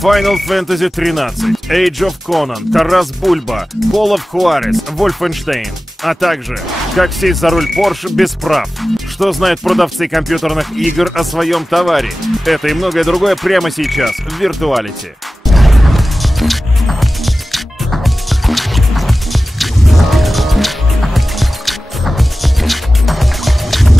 Final Fantasy 13, Age of Conan, Тарас Бульба, Call of Juarez, Wolfenstein, а также как сесть за руль Porsche без прав. Что знают продавцы компьютерных игр о своем товаре? Это и многое другое прямо сейчас в Виртуалити.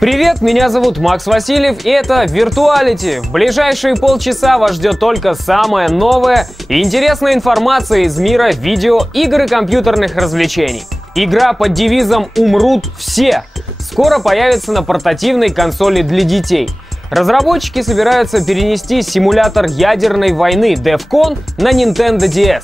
Привет, меня зовут Макс Васильев, и это Виртуалити. В ближайшие полчаса вас ждет только самая новая и интересная информация из мира видео, игр и компьютерных развлечений. Игра под девизом «Умрут все» скоро появится на портативной консоли для детей. Разработчики собираются перенести симулятор ядерной войны DEFCON на Nintendo DS.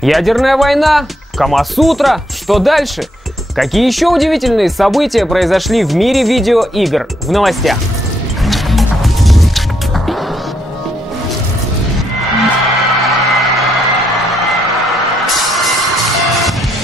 Ядерная война, Камасутра, что дальше? Какие еще удивительные события произошли в мире видеоигр в новостях?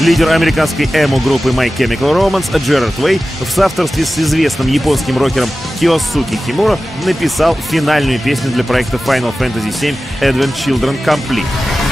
Лидер американской эмо-группы My Chemical Romance Джерард Уэй в соавторстве с известным японским рокером Киосуки Кимура написал финальную песню для проекта Final Fantasy VII Advent Children Complete.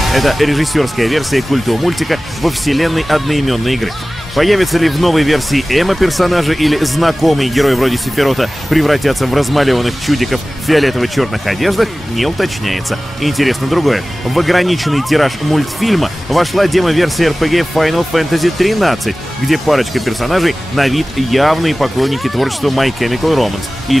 Это режиссерская версия культового мультика во вселенной одноименной игры. Появится ли в новой версии Эма персонажи или знакомые герои вроде Сефирота превратятся в размалеванных чудиков в фиолетово-черных одеждах, не уточняется. Интересно другое. В ограниченный тираж мультфильма вошла демо-версия RPG Final Fantasy 13, где парочка персонажей на вид явные поклонники творчества My Chemical Romance и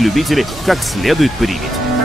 любители как следует пореветь.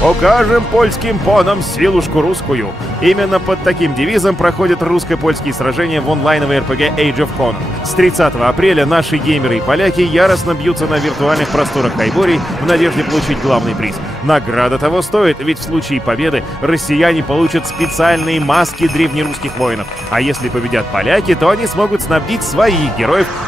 Покажем польским понам силушку русскую. Именно под таким девизом проходят русско-польские сражения в онлайновой RPG Age of Conan. С 30 апреля наши геймеры и поляки яростно бьются на виртуальных просторах Хайборий в надежде получить главный приз. Награда того стоит, ведь в случае победы россияне получат специальные маски древнерусских воинов. А если победят поляки, то они смогут снабдить своих героев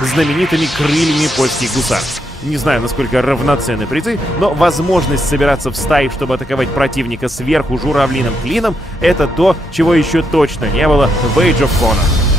знаменитыми крыльями польских гусар. Не знаю, насколько равноценны призы, но возможность собираться в стаи, чтобы атаковать противника сверху журавлиным клином, это то, чего еще точно не было в Age of Conan.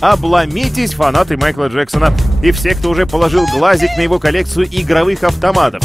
Обломитесь, фанаты Майкла Джексона и все, кто уже положил глазик на его коллекцию игровых автоматов.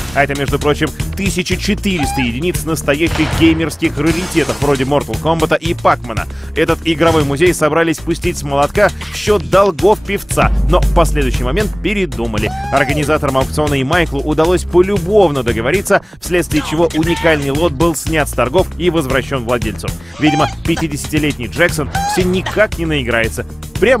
А это, между прочим, 1400 единиц настоящих геймерских раритетов вроде Mortal Kombat и Пакмана. Этот игровой музей собрались пустить с молотка в счет долгов певца, но в последующий момент передумали. Организаторам аукциона и Майклу удалось полюбовно договориться, вследствие чего уникальный лот был снят с торгов и возвращен владельцу. Видимо, 50-летний Джексон все никак не наиграется. Прям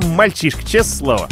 мальчишка, честное слово.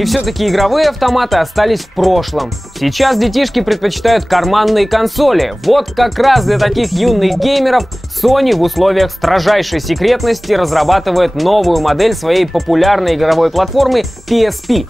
И все-таки игровые автоматы остались в прошлом. Сейчас детишки предпочитают карманные консоли. Вот как раз для таких юных геймеров Sony в условиях строжайшей секретности разрабатывает новую модель своей популярной игровой платформы PSP.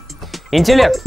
Интеллект.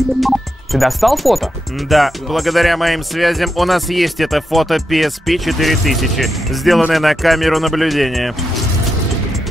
Ты достал фото? Да, благодаря моим связям у нас есть это фото PSP 4000, сделанное на камеру наблюдения.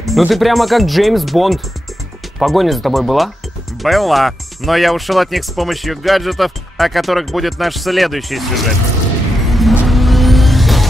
Ну ты прямо как Джеймс Бонд. Погоня за тобой была? Была, но я ушел от них с помощью гаджетов, о которых будет наш следующий сюжет.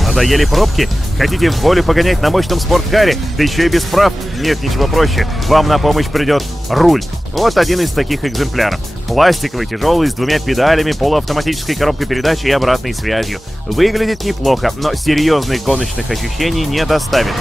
Надоели пробки? Хотите в волю погонять на мощном спорткаре, да еще и без прав? Нет, ничего проще. Вам на помощь придет руль. Вот один из таких экземпляров. Пластиковый, тяжелый, с двумя педалями, полуавтоматической коробкой передач и обратной связью. Выглядит неплохо, но серьезных гоночных ощущений не доставит.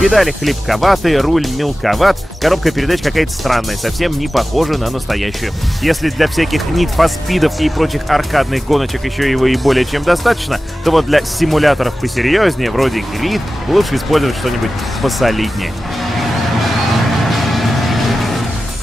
Педали хлипковатые, руль мелковат, коробка передач какая-то странная, совсем не похожа на настоящую. Если для всяких Need for и прочих аркадных гоночек еще его и более чем достаточно, то вот для симуляторов посерьезнее, вроде Grid, лучше использовать что-нибудь посолиднее.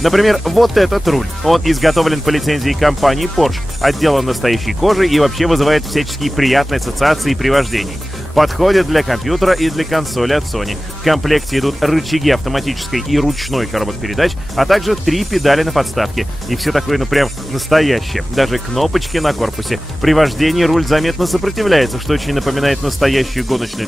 Например, вот этот руль. Он изготовлен по лицензии компании Porsche, отделан настоящей кожей и вообще вызывает всяческие приятные ассоциации при вождении. Подходит для компьютера и для консоли от Sony. В комплекте идут рычаги автоматической и ручной коробок передач, а также три педали на подставке. И все такое, ну прям настоящее. Даже кнопочки на корпусе. При вождении руль заметно сопротивляется, что очень напоминает настоящую гоночную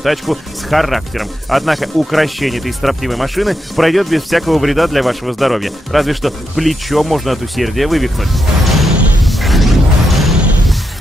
тачку с характером. Однако укращение этой строптивой машины пройдет без всякого вреда для вашего здоровья. Разве что плечо можно от усердия вывихнуть.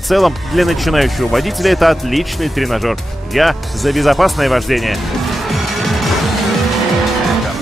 В целом, для начинающего водителя это отличный тренажер. Я за безопасное вождение.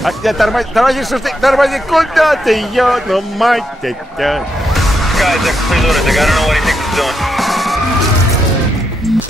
А, я тормози, тормози, что ты, тормози, куда ты, ё, ну мать тебя.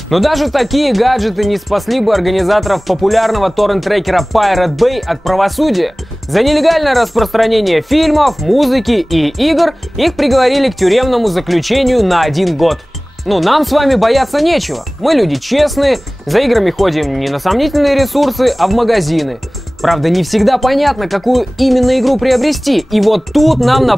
Но даже такие гаджеты не спасли бы организаторов популярного торрент-трекера Pirate Bay от правосудия. За нелегальное распространение фильмов, музыки и игр их приговорили к тюремному заключению на один год. Ну, нам с вами бояться нечего. Мы люди честные, за играми ходим не на сомнительные ресурсы, а в магазины. Правда, не всегда понятно, какую именно игру приобрести. И вот тут нам на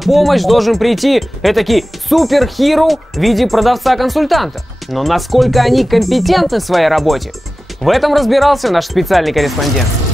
помощь должен прийти этакий супер-хиро в виде продавца-консультанта. Но насколько они компетентны в своей работе? В этом разбирался наш специальный корреспондент.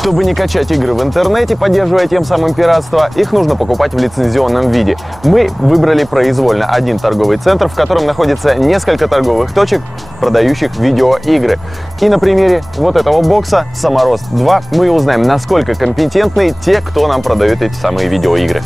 Чтобы не качать игры в интернете, поддерживая тем самым пиратство, их нужно покупать в лицензионном виде. Мы выбрали произвольно один торговый центр, в котором находится несколько торговых точек, продающих видеоигры. И на примере вот этого бокса «Саморост 2» мы узнаем, насколько компетентны те, кто нам продает эти самые видеоигры.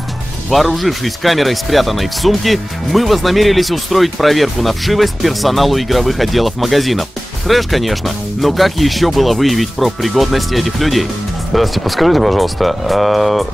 Вооружившись камерой, спрятанной в сумке, мы вознамерились устроить проверку на вшивость персоналу игровых отделов магазинов. Трэш, конечно, но как еще было выявить профпригодность этих людей? Здравствуйте, подскажите, пожалуйста, а,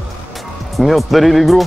мне вот дарили игру,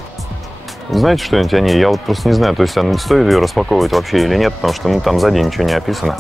знаете что-нибудь о ней? Я вот просто не знаю, то есть она стоит ее распаковывать вообще или нет, потому что ну, там сзади ничего не описано.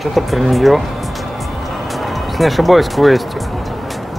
Что-то про нее. Если не ошибаюсь, квестик.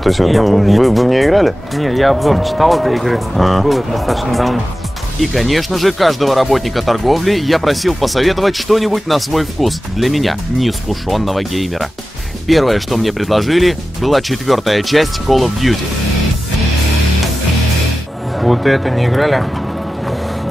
То есть ну, вы, вы мне играли? Не, я обзор читал этой игры. А. Было это достаточно давно. И, конечно же, каждого работника торговли я просил посоветовать что-нибудь на свой вкус для меня, неискушенного геймера. Первое, что мне предложили, была четвертая часть Call of Duty. Вот это не играли?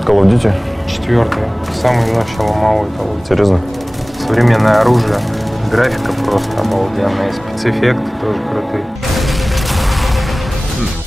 Call of Duty? Четвертое. Самое начало малой того. Серьезно? Современное оружие. Графика просто обалденная. Спецэффекты тоже крутые.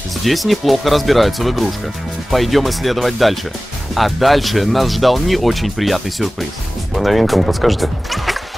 Здесь неплохо разбираются в игрушках. Пойдем исследовать дальше. А дальше нас ждал не очень приятный сюрприз. По новинкам подскажете?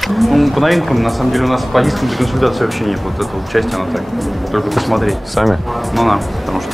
Ну, по новинкам, на самом деле, у нас по дискам для консультации вообще нет. Вот эта вот часть, она так, только посмотреть. Сами? Ну, на, потому что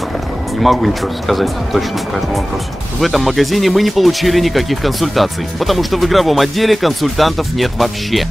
не могу ничего сказать точно по этому вопросу. В этом магазине мы не получили никаких консультаций, потому что в игровом отделе консультантов нет вообще.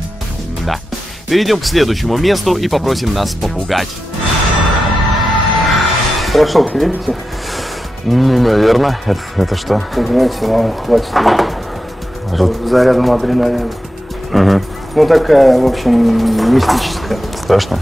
Да. Перейдем к следующему месту и попросим нас попугать. Страшилки любите? Ну, наверное. Это, это что? Понимаете, вам хватит Ру- зарядом адреналина. Мгм. Ну, такая, в общем, мистическая. Страшно?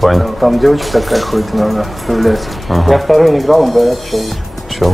Пань, Там, там девочка такая ходит иногда, появляется. Я второй не играл, но говорят, что лучше. все.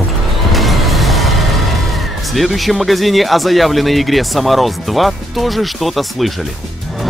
В следующем магазине о заявленной игре «Саморост 2» тоже что-то слышали.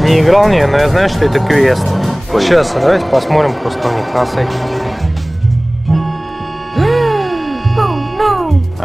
Не играл не, но я знаю, что это квест. Сейчас, давайте посмотрим просто у них на сайте.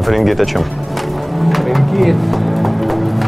А Фаренгейт о чем? Фаренгейт.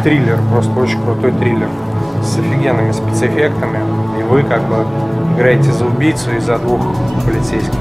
Триллер, просто очень крутой триллер. С офигенными спецэффектами. И вы как бы играете за убийцу и за двух полицейских.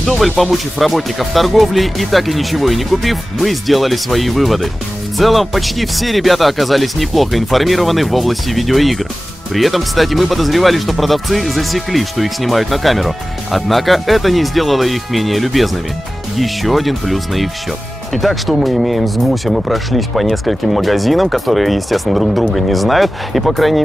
Вдоволь помучив работников торговли и так и ничего и не купив, мы сделали свои выводы. В целом, почти все ребята оказались неплохо информированы в области видеоигр. При этом, кстати, мы подозревали, что продавцы засекли, что их снимают на камеру. Однако это не сделало их менее любезными. Еще один плюс на их счет. Итак, что мы имеем с гуся? Мы прошлись по нескольким магазинам, которые, естественно, друг друга не знают. И, по крайней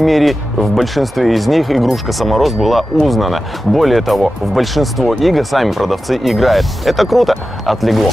мере, в большинстве из них игрушка «Саморост» была узнана. Более того, в большинство игр сами продавцы играют. Это круто. Отлегло.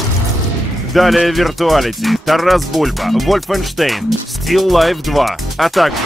Далее Виртуалити, Тарас Бульба, Вольфенштейн, Still Life 2, а также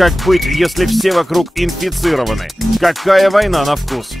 Как быть, если все вокруг инфицированы? Какая война на вкус?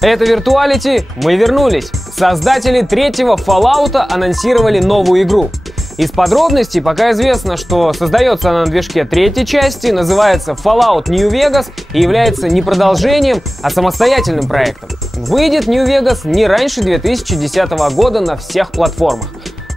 Это Виртуалити, мы вернулись. Создатели третьего Fallout анонсировали новую игру. Из подробностей пока известно, что создается она на движке третьей части, называется Fallout New Vegas и является не продолжением, а самостоятельным проектом. Выйдет New Vegas не раньше 2010 года на всех платформах.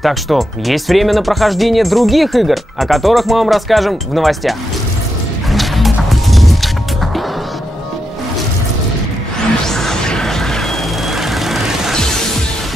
Так что есть время на прохождение других игр, о которых мы вам расскажем в новостях.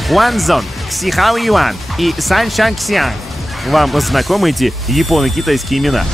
Хуанзон, Ксихао Юан и Сан Шан Ксиан. Вам знакомы эти японо-китайские имена?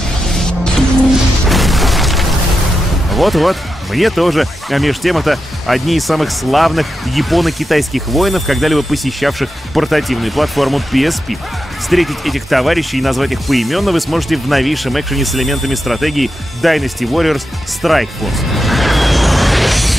Вот-вот, мне тоже. А между тем это одни из самых славных японо-китайских воинов, когда-либо посещавших портативную платформу PSP. Встретить этих товарищей и назвать их поименно вы сможете в новейшем экшене с элементами стратегии Dynasty Warriors Strike Force.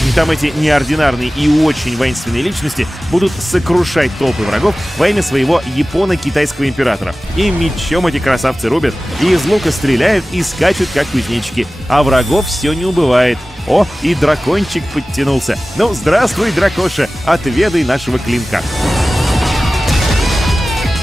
И там эти неординарные и очень воинственные личности будут сокрушать толпы врагов во имя своего японо-китайского императора. И мечом эти красавцы рубят, и из лука стреляют, и скачут, как кузнечики. А врагов все не убывает. О, и дракончик подтянулся. Ну, здравствуй, дракоша, отведай нашего клинка.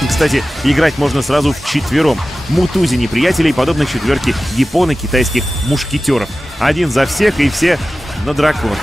Кстати, играть можно сразу в четвером. Мутузи неприятелей, подобно четверке японо-китайских мушкетеров. Один за всех и все на дракона.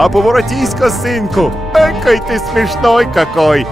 А поворотись-ка, сынку! Экой ты смешной какой!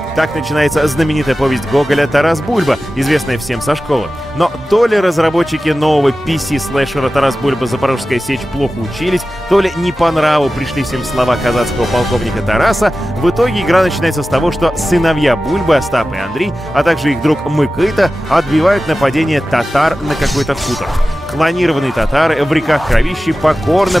Так начинается знаменитая повесть Гоголя «Тарас Бульба», известная всем со школы. Но то ли разработчики нового PC-слэшера «Тарас Бульба. Запорожская сечь» плохо учились, то ли не по нраву пришли всем слова казацкого полковника Тараса, в итоге игра начинается с того, что сыновья Бульбы, Остап и Андрей, а также их друг Мыкыта отбивают нападение татар на какой-то хутор. Клонированные татары в реках кровищи покорно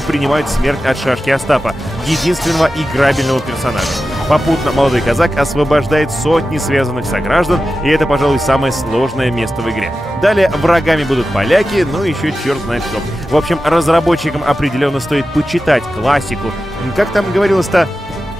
принимают смерть от шашки Остапа, единственного играбельного персонажа. Попутно молодой казак освобождает сотни связанных сограждан, и это, пожалуй, самое сложное место в игре. Далее врагами будут поляки, ну еще черт знает что. В общем, разработчикам определенно стоит почитать классику. Как там говорилось-то?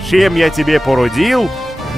«Чем я тебе породил?»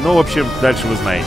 Ну, в общем, дальше вы знаете.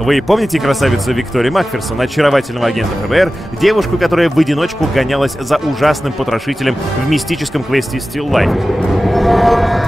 Вы помните красавицу Викторию Макферсон, очаровательного агента ФБР, девушку, которая в одиночку гонялась за ужасным потрошителем в мистическом квесте Still Life?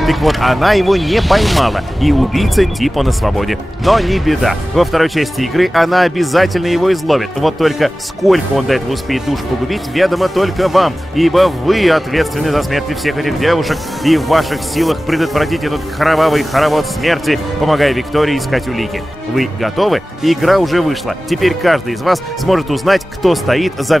Так вот, она его не поймала, и убийца типа на свободе. Но не беда. Во второй части игры она обязательно его изловит. Вот только сколько он до этого успеет душ погубить, ведомо только вам, ибо вы ответственны за смерти всех этих девушек, и в ваших силах предотвратить этот кровавый хоровод смерти, помогая Виктории искать улики. Вы готовы? Игра уже вышла. Теперь каждый из вас сможет узнать, кто стоит за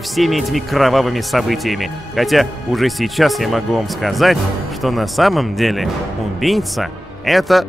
всеми этими кровавыми событиями. Хотя уже сейчас я могу вам сказать, что на самом деле убийца — это...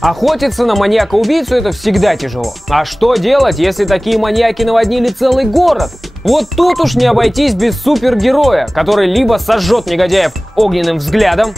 Охотиться на маньяка-убийцу это всегда тяжело. А что делать, если такие маньяки наводнили целый город? Вот тут уж не обойтись без супергероя, который либо сожжет негодяев огненным взглядом,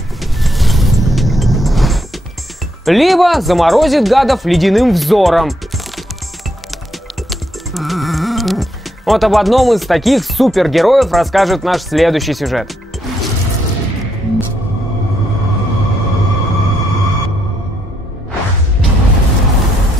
либо заморозит гадов ледяным взором. Вот об одном из таких супергероев расскажет наш следующий сюжет.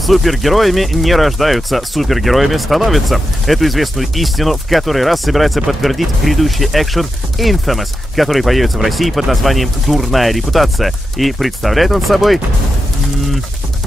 Супергероями не рождаются, супергероями становятся. Эту известную истину в который раз собирается подтвердить грядущий экшен Infamous, который появится в России под названием «Дурная репутация». И представляет он собой...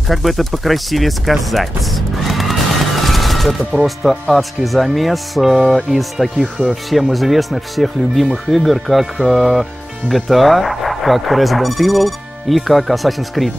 как бы это покрасивее сказать... Это просто адский замес э, из таких э, всем известных, всех любимых игр, как э, GTA, как Resident Evil и как Assassin's Creed.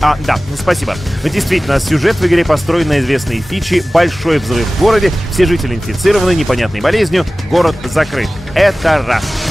А, да, ну, спасибо. Действительно, сюжет в игре построен на известные фичи «Большой взрыв в городе», все жители инфицированы непонятной болезнью, город закрыт. Это раз.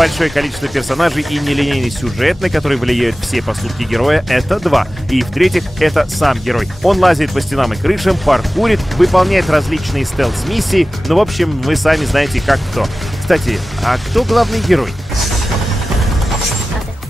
Большое количество персонажей и нелинейный сюжет, на который влияют все поступки героя, это два. И в-третьих, это сам герой. Он лазит по стенам и крышам, паркурит, выполняет различные стелс-миссии, ну, в общем, вы сами знаете, как кто. Кстати, а кто главный герой?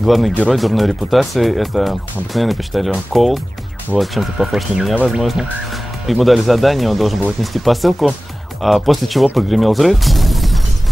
Главный герой дурной репутации — это обыкновенный почтальон Коул, вот, чем-то похож на меня, возможно. Ему дали задание, он должен был отнести посылку А после чего прогремел взрыв,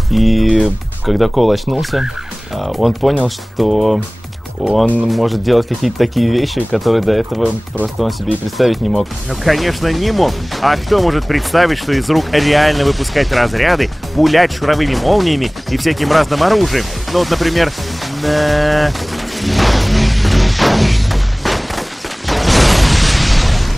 и когда Кол очнулся, а, он понял, что он может делать какие-то такие вещи, которые до этого просто он себе и представить не мог. Ну, конечно, не мог. А кто может представить, что из рук реально выпускать разряды, пулять шуровыми молниями и всяким разным оружием? Ну, вот, например, на...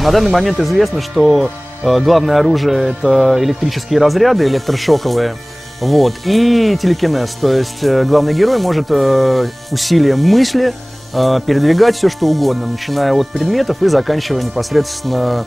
На данный момент известно, что э, главное оружие это электрические разряды, электрошоковые. Вот, и телекинез, то есть э, главный герой может э, усилием мысли э, передвигать все, что угодно, начиная от предметов и заканчивая непосредственно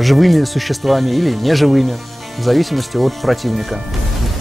живыми существами или неживыми, в зависимости от противника.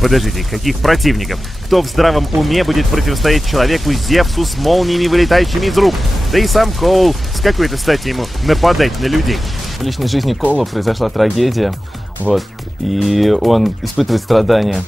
Подождите, каких противников? Кто в здравом уме будет противостоять человеку Зевсу с молниями, вылетающими из рук? Да и сам Коул с какой-то стати ему нападать на людей. В личной жизни Кола произошла трагедия, вот, и он испытывает страдания,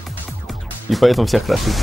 и поэтому всех хорошит.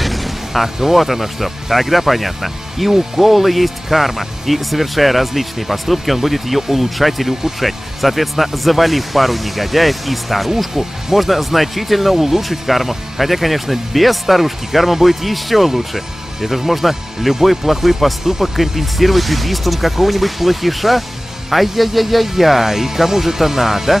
Ах, вот оно что. Тогда понятно. И у Коула есть карма, и совершая различные поступки, он будет ее улучшать или ухудшать. Соответственно, завалив пару негодяев и старушку, можно значительно улучшить карму. Хотя, конечно, без старушки карма будет еще лучше. Это же можно любой плохой поступок компенсировать убийством какого-нибудь плохиша? Ай-яй-яй-яй-яй, кому же это надо?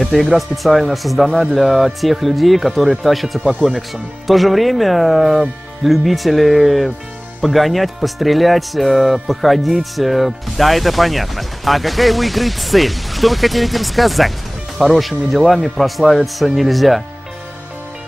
Эта игра специально создана для тех людей, которые тащатся по комиксам. В то же время э, любители погонять, пострелять, э, походить. э, Да, это понятно. А какая у игры цель? Что вы хотели этим сказать? Хорошими делами прославиться нельзя.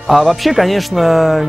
А вообще, конечно,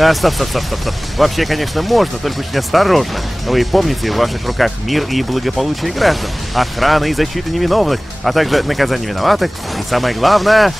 А, стоп, стоп, стоп, стоп, стоп. Вообще, конечно, можно, только очень осторожно. Вы помните, в ваших руках мир и благополучие граждан, охрана и защита невиновных, а также наказание виноватых и, самое главное,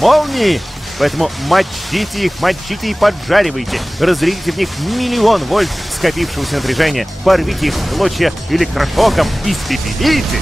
молнии. Поэтому мочите их, мочите и поджаривайте. Разрядите в них миллион вольт скопившегося напряжения. Порвите их в клочья электрошоком. Испепелите.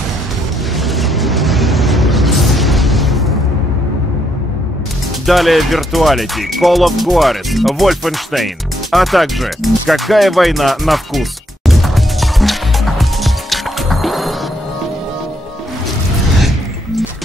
Далее Virtuality, Call of Juarez, Wolfenstein, а также Какая война на вкус.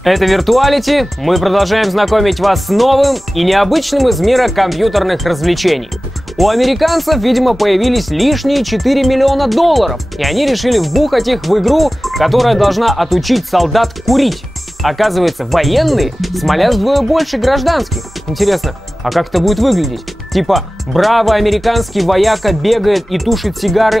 Это Virtuality. Мы продолжаем знакомить вас с новым и необычным из мира компьютерных развлечений. У американцев, видимо, появились лишние 4 миллиона долларов, и они решили вбухать их в игру, которая должна отучить солдат курить. Оказывается, военные смолят вдвое больше гражданских. Интересно, а как это будет выглядеть? Типа, бравый американский вояка бегает и тушит сигары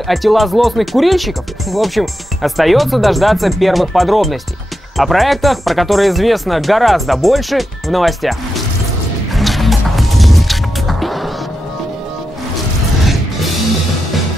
о тела злостных курильщиков? В общем, остается дождаться первых подробностей. О проектах, про которые известно гораздо больше, в новостях.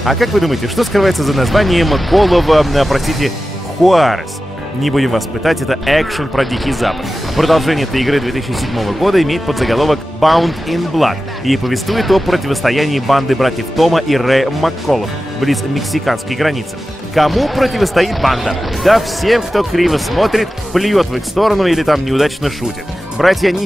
А как вы думаете, что скрывается за названием of, э, простите, Juarez? Не будем вас пытать, это экшен про Дикий Запад. Продолжение этой игры 2007 года имеет подзаголовок Bound in Blood и повествует о противостоянии банды братьев Тома и Рэя Макколов близ мексиканской границы. Кому противостоит банда? Да всем, кто криво смотрит, плюет в их сторону или там неудачно шутит. Братья не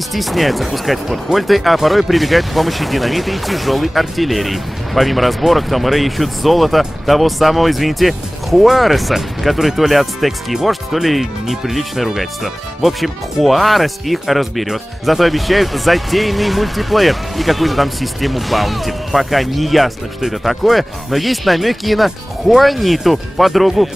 стесняются пускать в ход кольты, а порой прибегают к помощи динамита и тяжелой артиллерии. Помимо разборок, Том и Рэй ищут золото того самого, извините, Хуареса, который то ли ацтекский вождь, то ли неприличное ругательство. В общем, Хуарес их разберет. Зато обещают затейный мультиплеер и какую-то там систему баунти. Пока не ясно, что это такое, но есть намеки и на Хуаниту, подругу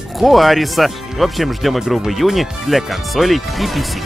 Хуариса. В общем, ждем игру в июне для консолей и PC.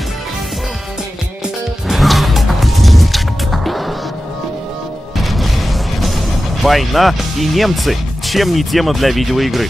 Война и немцы. Чем не тема для видеоигры?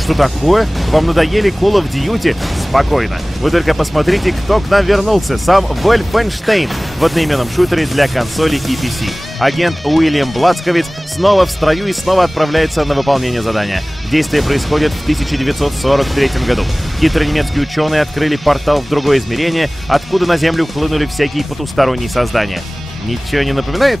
Что такое? Вам надоели Call of Duty? Спокойно. Вы только посмотрите, кто к нам вернулся. Сам Вольфенштейн в одноименном шутере для консоли и PC. Агент Уильям Блацковиц снова в строю и снова отправляется на выполнение задания. Действие происходит в 1943 году. Хитрые немецкие ученые открыли портал в другое измерение, откуда на Землю хлынули всякие потусторонние создания. Ничего не напоминает?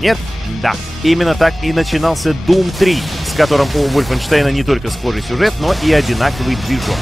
Нет? Да. Именно так и начинался Doom 3, с которым у Вольфенштейна не только схожий сюжет, но и одинаковый движок.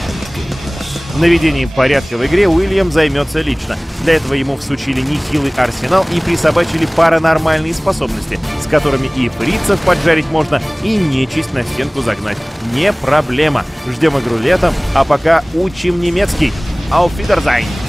Наведением порядка в игре Уильям займется лично. Для этого ему всучили нехилый арсенал и присобачили паранормальные способности, с которыми и фрицев поджарить можно, и нечисть на стенку загнать. Не проблема. Ждем игру летом, а пока учим немецкий. Auf Wiedersehen!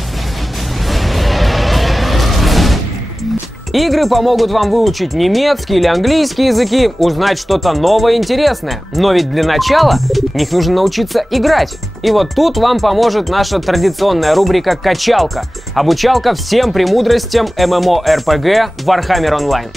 Игры помогут вам выучить немецкий или английский языки, узнать что-то новое интересное. Но ведь для начала в них нужно научиться играть. И вот тут вам поможет наша традиционная рубрика «Качалка». Обучалка всем премудростям MMORPG Warhammer Online.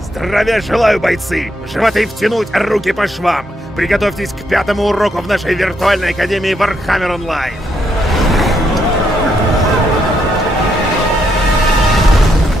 Здравия желаю, бойцы! Животы втянуть, руки по швам! Приготовьтесь к пятому уроку в нашей виртуальной академии Warhammer Online!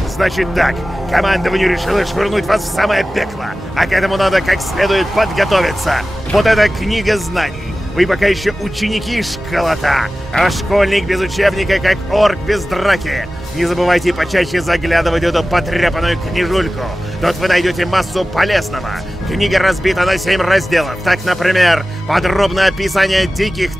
Значит так, командованию решило швырнуть вас в самое пекло, а к этому надо как следует подготовиться. Вот это книга знаний. Вы пока еще ученики школота, а школьник без учебника, как орк без драки. Не забывайте почаще заглядывать в эту потрепанную книжульку. Тут вы найдете массу полезного. Книга разбита на семь разделов. Так, например, подробное описание диких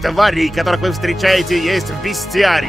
тварей, которых вы встречаете, есть в бестиарии.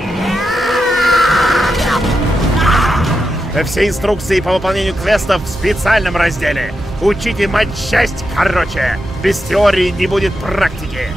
Все инструкции по выполнению квестов в специальном разделе. Учите матчасть короче. Без теории не будет практики.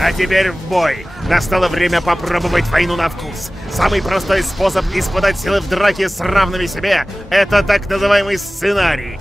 А теперь в бой. Настало время попробовать войну на вкус. Самый простой способ испытать силы в драке с равными себе — это так называемый сценарий.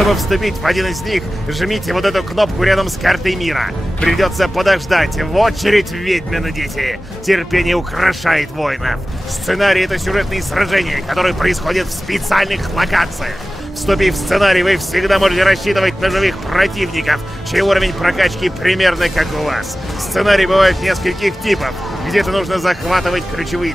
Чтобы вступить в один из них, жмите вот эту кнопку рядом с картой мира. Придется подождать в очередь ведьмины дети. Терпение украшает воинов. Сценарий — это сюжетные сражения, которые происходят в специальных локациях. Вступив в сценарий, вы всегда можете рассчитывать на живых противников, чей уровень прокачки примерно как у вас. Сценарий бывает нескольких типов. Где-то нужно захватывать ключевые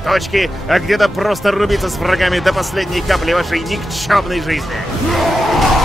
точки, а где-то просто рубиться с врагами до последней капли вашей никчемной жизни.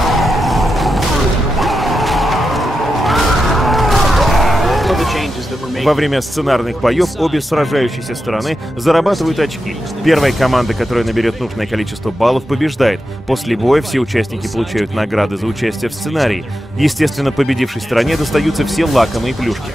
Во время сценарных боев обе сражающиеся стороны зарабатывают очки. Первая команда, которая наберет нужное количество баллов, побеждает. После боя все участники получают награды за участие в сценарии. Естественно, победившей стороне достаются все лакомые плюшки.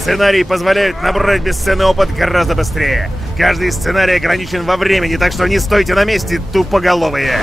Сценарии позволяют набрать бесценный опыт гораздо быстрее. Каждый сценарий ограничен во времени, так что не стойте на месте, тупоголовые.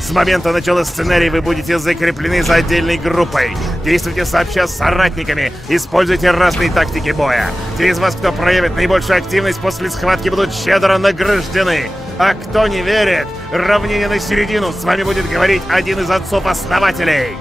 С момента начала сценария вы будете закреплены за отдельной группой. Действуйте сообща с соратниками, используйте разные тактики боя. Те из вас, кто проявит наибольшую активность после схватки, будут щедро награждены. А кто не верит, равнение на середину, с вами будет говорить один из отцов-основателей.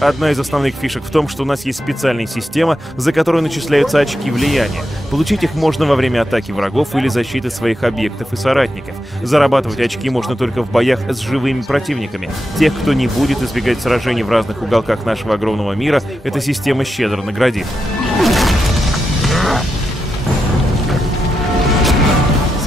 Одна из основных фишек в том, что у нас есть специальная система, за которую начисляются очки влияния. Получить их можно во время атаки врагов или защиты своих объектов и соратников. Зарабатывать очки можно только в боях с живыми противниками. Тех, кто не будет избегать сражений в разных уголках нашего огромного мира, эта система щедро наградит.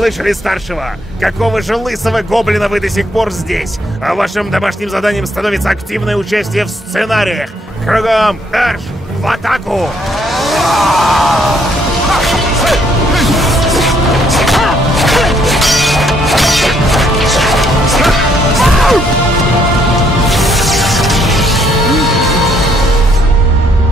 Слышали старшего? Какого же лысого гоблина вы до сих пор здесь? А вашим домашним заданием становится активное участие в сценариях. Кругом марш в атаку!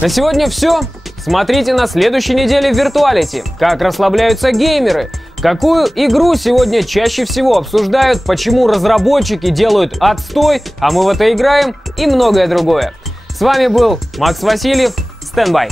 На сегодня все. Смотрите на следующей неделе в Виртуалити. Как расслабляются геймеры. Какую игру сегодня чаще всего обсуждают, почему разработчики делают отстой, а мы в это играем и многое другое. С вами был Макс Васильев. Standby.